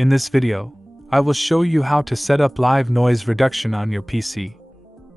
In this video, I will show you how to set up live noise reduction on your PC.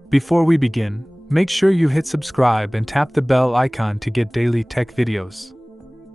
Before we begin, make sure you hit subscribe and tap the bell icon to get daily tech videos.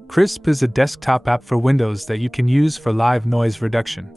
Krisp is a desktop app for Windows that you can use for live noise reduction.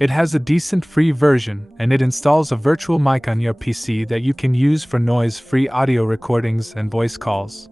It has a decent free version and it installs a virtual mic on your PC that you can use for noise free audio recordings and voice calls.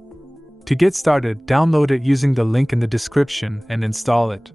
To get started, download it using the link in the description and install it.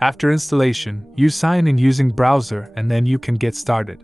After installation, you sign in using browser and then you can get started.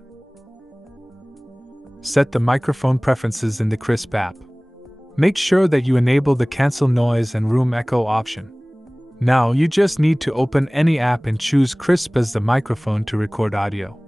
Set the microphone preferences in the Krisp app. Make sure that you enable the cancel noise and room echo option. Now you just need to open any app and choose Krisp as the microphone to record audio.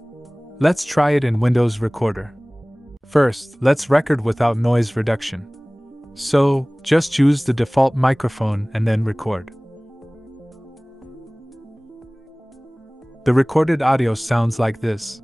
Let's try it in Windows Recorder. First, let's record without noise reduction. So, just use the default microphone and then record. The recorded audio sounds like this.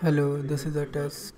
Hello, this is a test.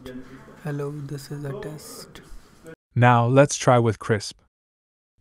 Hello, this is a test. Now, let's try with Krisp.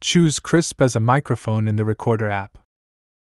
Choose Krisp as a microphone in the Recorder app.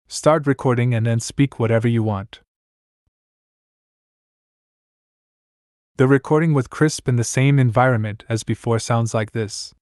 Start recording and then speak whatever you want. The recording with Krisp in the same environment as before sounds like this.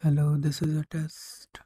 Hello, this is a test.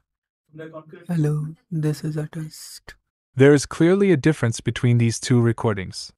Hello, this is a test. There is clearly a difference between these two recordings.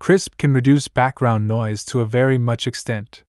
Krisp can reduce background noise to a very much extent.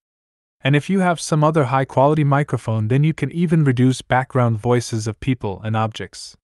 And if you have some other high quality microphone, then you can even reduce background voices of people and objects.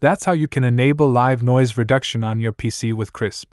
That's how you can enable live noise reduction on your PC with Krisp.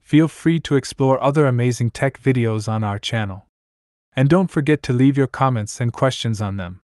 Feel free to explore other amazing tech videos on our channel. And don't forget to leave your comments and questions on them.